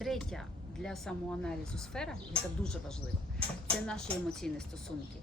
Третя для самоаналізу сфера, яка дуже важлива, це наші емоційні стосунки.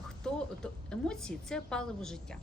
Хто то емоції це паливо життя.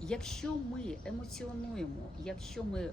Якщо ми емоціонуємо, якщо ми е,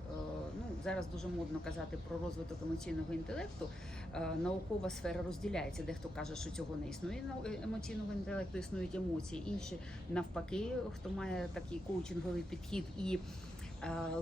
ну зараз дуже модно казати про розвиток емоційного інтелекту, е, наукова сфера розділяється. Дехто каже, що цього не існує емоційного інтелекту, існують емоції. Інші навпаки, хто має такий коучинговий підхід і е,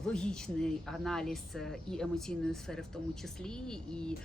логічний аналіз е, і емоційної сфери, в тому числі, і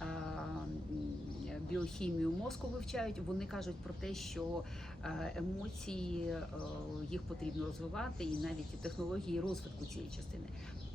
е, біохімію мозку вивчають. Вони кажуть про те, що е, емоції е, їх потрібно розвивати, і навіть технології розвитку цієї частини.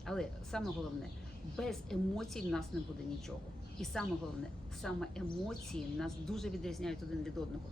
Але саме головне, без емоцій в нас не буде нічого. І саме головне, саме емоції нас дуже відрізняють один від одного.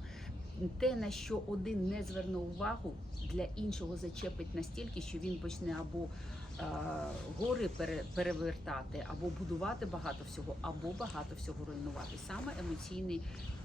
Те, на що один не зверне увагу, для іншого зачепить настільки, що він почне або е, гори пере, перевертати, або будувати багато всього, або багато всього руйнувати. Саме емоційний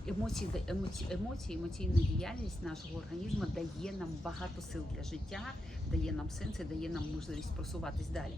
емоції, емоції, емоції, емоційна діяльність нашого організму дає нам багато сил для життя, дає нам сенс і дає нам можливість просуватись далі.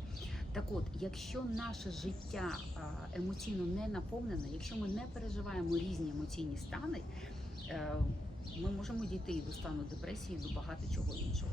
Так от, якщо наше життя а, емоційно не наповнене, якщо ми не переживаємо різні емоційні стани, е, ми можемо дійти і до стану депресії, і до багато чого іншого.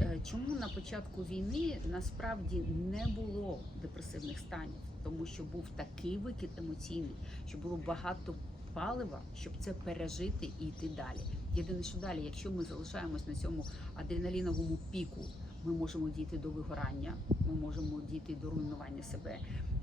Е, Чому на початку війни насправді не було депресивних станів? Тому що був такий викид емоційний, що було багато палива, щоб це пережити і йти далі. Єдине, що далі, якщо ми залишаємось на цьому адреналіновому піку, ми можемо дійти до вигорання, ми можемо дійти до руйнування себе,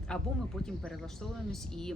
або ми потім перелаштовуємось і.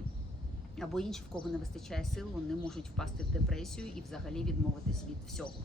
Або інші, в кого не вистачає сил, вони можуть впасти в депресію і взагалі відмовитись від всього.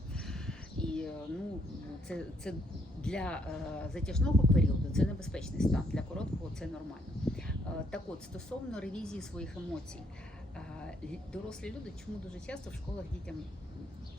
І е, ну це, це для е, затяжного періоду це небезпечний стан, для короткого це нормально. Е, так от, стосовно ревізії своїх емоцій, е, дорослі люди чому дуже часто в школах дітям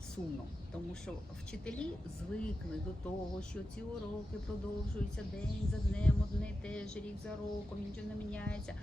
сумно, тому що вчителі звикли до того, що ці уроки продовжуються день за днем, одне й те ж рік за роком, нічого не міняється.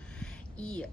І е,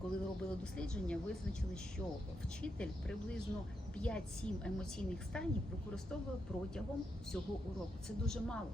коли робили дослідження, визначили, що вчитель приблизно 5-7 емоційних станів використовує протягом всього уроку. Це дуже мало.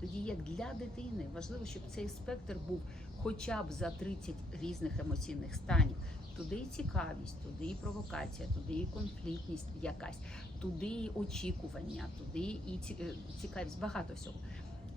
Тоді як для дитини важливо, щоб цей спектр був хоча б за 30 різних емоційних станів. Туди і цікавість, туди і провокація, туди і конфліктність якась, туди і очікування, туди і е, цікавість, багато всього.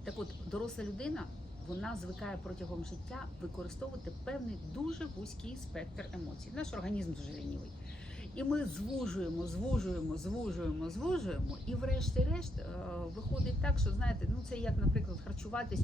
Так от, доросла людина вона звикає протягом життя використовувати певний дуже вузький спектр емоцій. Наш організм дуже лінівий. І ми звужуємо, звужуємо, звужуємо, звужуємо, і врешті-решт е, виходить так, що знаєте, ну це як, наприклад, харчуватись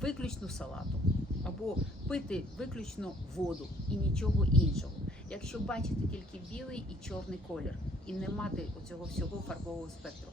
виключно салатом або пити виключно воду і нічого іншого. Якщо бачити тільки білий і чорний колір, і не мати оцього всього фарбового спектру,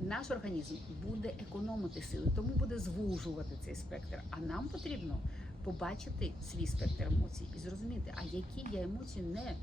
наш організм буде економити сили, тому буде звужувати цей спектр. А нам потрібно побачити свій спектр емоцій і зрозуміти, а які я емоції не е,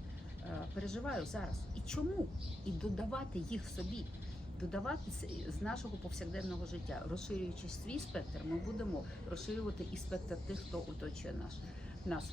переживаю зараз, і чому, і додавати їх собі. Додавати з- нашого повсякденного життя, розширюючи свій спектр, ми будемо розширювати і спектр тих, хто оточує наш нас.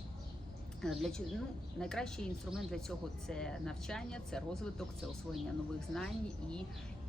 Е, Для ну найкращий інструмент для цього це навчання, це розвиток, це освоєння нових знань. І,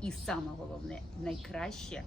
і саме головне, найкраще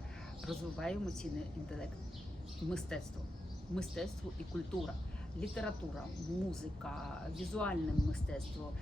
розвиває емоційний інтелект, мистецтво, мистецтво і культура, література, музика, візуальне мистецтво.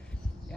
Е,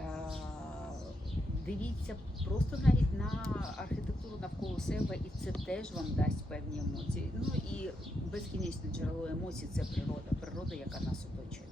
Дивіться просто навіть на архітектуру навколо себе, і це теж вам дасть певні емоції. Ну і безкінечне джерело емоцій це природа, природа, яка нас оточує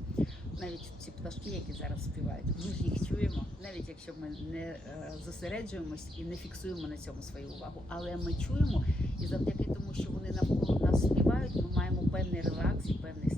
навіть ці пташки, які зараз співають, ми їх чуємо, навіть якщо ми не е, зосереджуємось і не фіксуємо на цьому свою увагу. Але ми чуємо, і завдяки тому, що вони навколо нас співають, ми маємо певний релакс і певний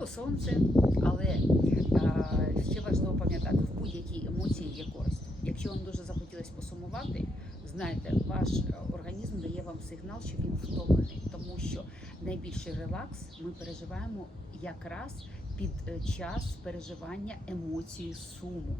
Ну, сонце, але е, ще важливо пам'ятати, в будь-якій емоції є користь. Якщо вам дуже захотілося посумувати, знайте, ваш е, організм дає вам сигнал, що він втомлений, тому що найбільший релакс ми переживаємо якраз під е, час переживання емоції суму.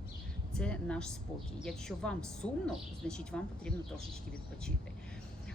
Це наш спокій. Якщо вам сумно, значить вам потрібно трошечки відпочити.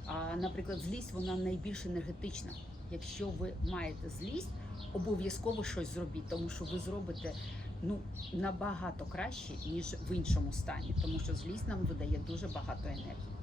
А, наприклад, злість вона найбільш енергетична. Якщо ви маєте злість, обов'язково щось зробіть, тому що ви зробите ну набагато краще ніж в іншому стані, тому що злість нам видає дуже багато енергії.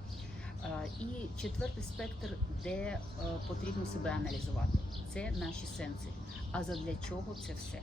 І четвертий спектр, де е, потрібно себе аналізувати, це наші сенси. А задля чого це все?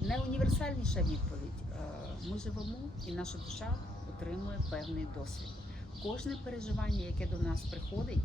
Найуніверсальніша відповідь е, ми живемо, і наша душа отримує певний досвід. Кожне переживання, яке до нас приходить,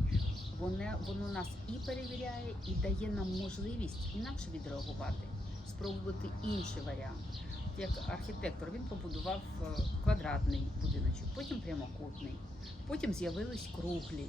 воно, воно нас і перевіряє, і дає нам можливість інакше відреагувати, спробувати інший варіант. Як архітектор він побудував е, квадратний будиночок, потім прямокутний, потім з'явились круглі,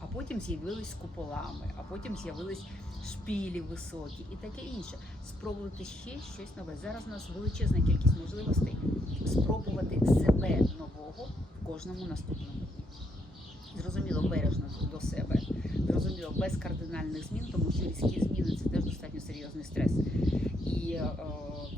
а потім з'явились куполами, а потім з'явились шпілі високі і таке інше. Спробувати ще щось нове. Зараз у нас величезна кількість можливостей спробувати себе нового кожному наступному дні. Зрозуміло, бережно до себе, зрозуміло, без кардинальних змін, тому що різкі зміни це теж достатньо серйозний стрес. І е,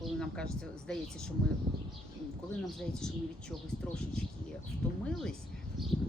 коли нам кажеться, здається, що ми коли нам здається, що ми від чогось трошечки втомились,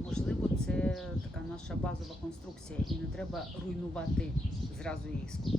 можливо, це така наша базова конструкція, і не треба руйнувати зразу різко.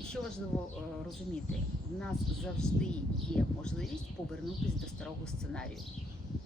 І що важливо е, розуміти, в нас завжди є можливість повернутися до старого сценарію,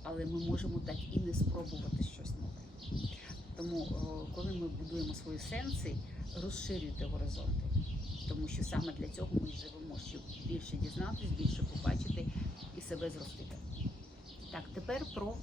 але ми можемо так і не спробувати щось нове. Тому, е, коли ми будуємо свої сенси, розширюйте горизонти, тому що саме для цього ми живемо, щоб більше дізнатися, більше побачити і себе зростити. Так, тепер про